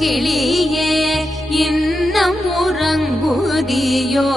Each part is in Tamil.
കിളിയേ ഇന്നും ഉറങ്ങുതിയോ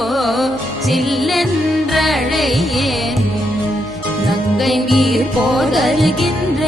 ചില്ലെന്നഴയേ നങ്കൈ നീർ പോതരുകിன்ற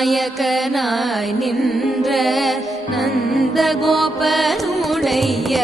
நாயகனாய் நின்ற நந்த கோபனுடைய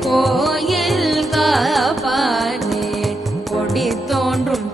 கோயில் காப்பானே. கொடி தோன்றும்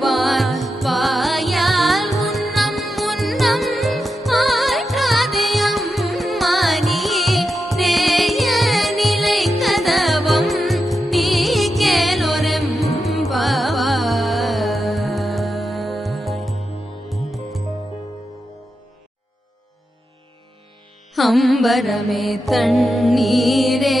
சாம்பரமே தண்ணீரே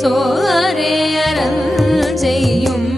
சோரே அறம் செய்யும்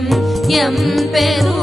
எம் பெரும்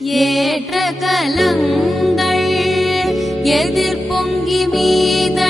ஏற்ற கலங்கள் எதிர்பொங்கி பொங்கி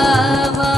Baba.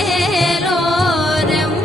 அருளேலோரம்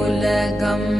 உலகம்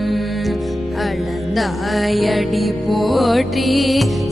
அளந்தாயடி போற்றி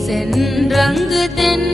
சென்றங்கு தென்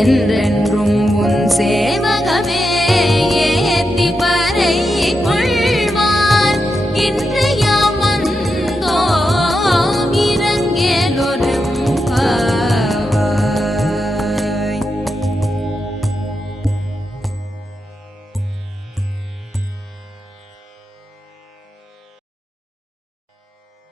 என்றென்றும்